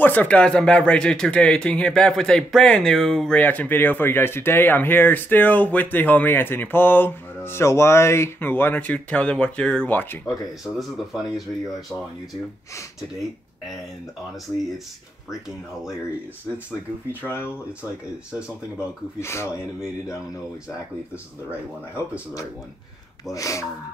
What's up guys, I'm Bad Ray 2K18 here back with a brand new reaction video for you guys today. I'm here still with the homie Anthony Paul. So why why don't you tell them what you're watching? Okay, so this is the funniest video I've saw on YouTube to date, and honestly, it's freaking hilarious. It's the Goofy trial. It's like it says something about Goofy trial animated. I don't know exactly if this is the right one. I hope this is the right one, but um,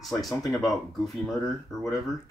it's like something about Goofy murder or whatever.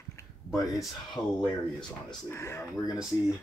But it's hilarious, honestly. Um, we're gonna see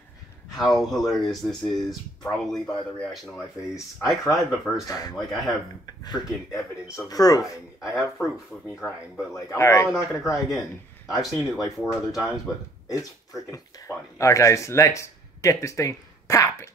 how hilarious this is, probably by the reaction on my face. I cried the first time. Like I have freaking evidence of me Proof. crying. I have proof of me crying, but like I'm All right. probably not gonna cry again. I've seen it like four other times, but it's freaking funny. Alright guys, let's get this thing popping.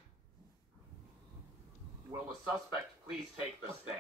Will the suspect please take the stand?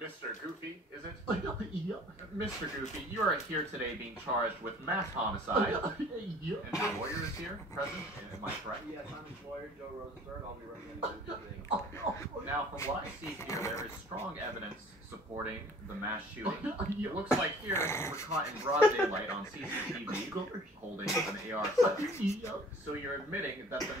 Mr. Goofy, is it? Mr. Goofy, you are here today being charged with mass homicide. And your lawyer is here, present, am I correct? Yes, I'm his lawyer, Joe Rosenberg. I'll be representing him. Now, from what I see here, there is strong evidence supporting the mass shooting. It looks like here you were caught in broad daylight on CCTV holding an AR-7. So you're admitting that the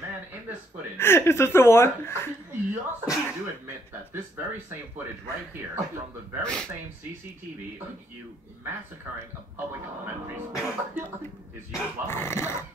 man in this footage Is this the one? So you do admit that this very same footage right here, oh, from the very same CCTV of you massacring a public elementary school, is you as well?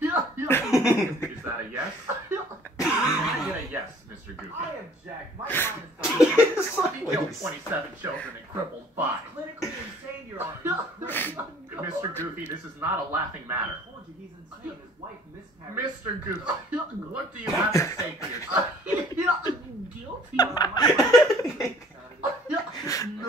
Is that a yes? Can I get a yes, Mr. Goofy? I object. My client is He killed 27 children and crippled five. clinically insane, Your Honor. Mr. Goofy, this is not a laughing matter. I told you he's insane. His wife miscarried. Mr. Goofy, what do you have to say for yourself? Guilty. My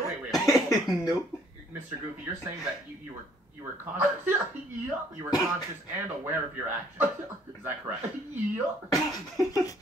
Wait, wait, hold on. nope. Mr. Goofy, you're saying that you, you were you were conscious yeah. you were conscious and aware of your actions. Is that correct? Yeah.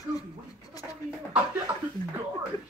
Goofy, what, what the fuck are you doing?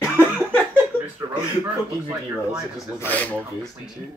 Mr. Rosenberg, looks Fucking like your Mickey Mouse, client it just has looks at him all to come and shit.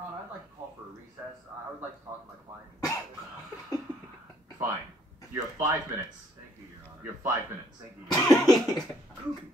Your Honor, I'd like to call for a recess. I would like to talk to my client. Fine. You have five minutes. Thank you, Your Honor. You have five minutes. Thank you, Your Goofy,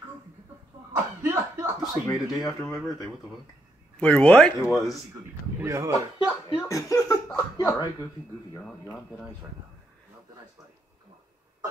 Goofy, get the fuck out of here. This was made a day after my birthday. What the fuck? Wait, what? It was. Goofy, come here. Yeah, hold. All right, Goofy, Goofy, you're on, you're on thin ice right now. You're on thin ice, buddy.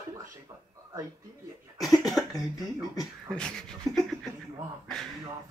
Come on. Shape up. I did. Yeah, yeah. I did. Get you off. Get you off.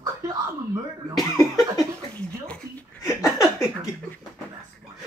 I'm a We murderer. all need to I'm guilty. That's smart.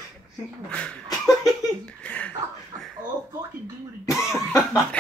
I'll fucking do it again. No,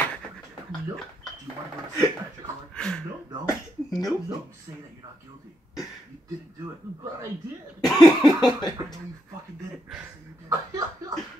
Do you want to go to psychiatric court? no, No? Nope. Don't say that you're not guilty. You didn't do it. but I did. I know you fucking did it. Say you did it.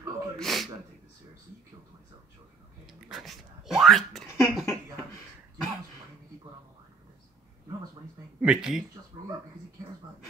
Okay, you gotta take this seriously. You killed 27 children, okay? And we know that. What? Do you know how much money Mickey put on the line for this? You know how much money he's making? Mickey? It's just for you because he cares about you.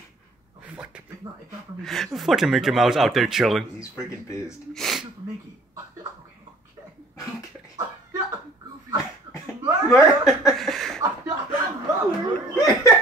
Okay? If not, if not for me, Fucking Mickey Mouse out there chilling. He's freaking pissed. Do it for Mickey. Okay. Okay.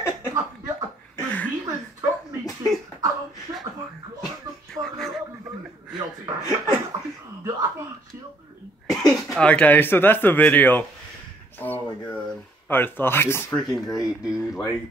The demons told me to. Oh, shut the fuck up. Guilty. Children. Okay, so that's the video. Oh my god. Our thoughts. It's freaking great, dude. Like,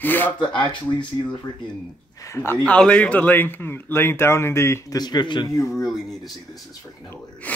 you have to actually see the freaking video. I'll leave the link link down in the You- description. You, really need to see this. It's freaking hilarious.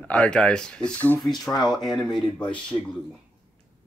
God. Alright guys. It's Goofy's trial animated by Shigloo.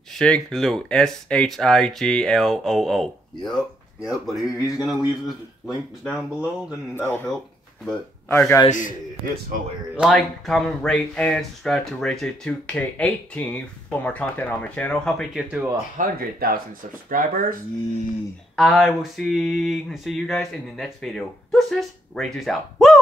Shigloo. S H I G L O O. Yep, yep. But if he's gonna leave the links down below, then that'll help. But Alright yeah, guys. it's hilarious. Like, comment, rate, and subscribe to RayJ2K18 for more content on my channel. Help me get to a hundred thousand subscribers. Yeah. I will see see you guys in the next video. This is Rages out. Woo!